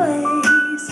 place.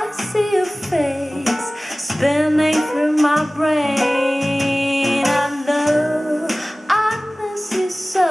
I see your face spinning through my brain. I know I miss you so.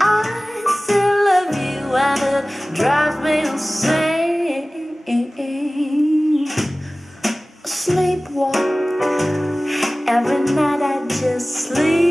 I still love you, and it drives me insane. Sleepwalk. Every night I just sleepwalk.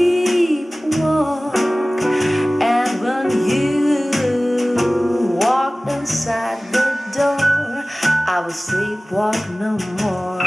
I will sleepwalk no more.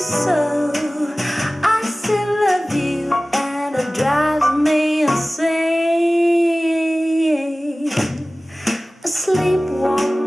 So. I still love you, and it drives me insane. I Sleepwalk.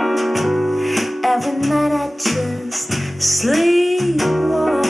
Every night I just sleepwalk.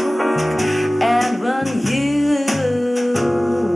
And when you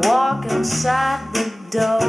walk inside the door,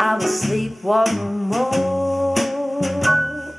I will sleepwalk no more.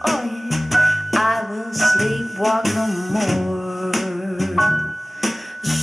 Oh yeah, I will sleepwalk no more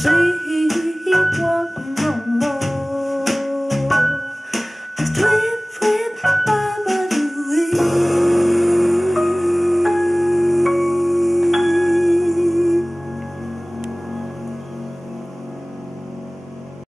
see